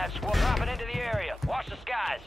that squad. Dropping into the area. Watch the skies.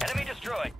Enemy destroyed.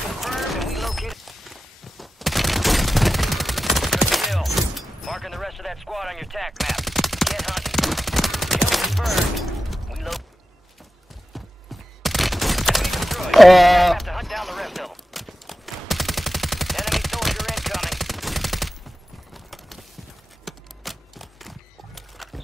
Confirmed and we located. Good kill. Marking the rest of that squad on your tac map. Get hunting. Kill confirmed. We lo- Enemy destroyed. Uh. Have to hunt down the rest of them.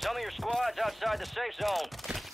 Some of your squads outside the safe zone.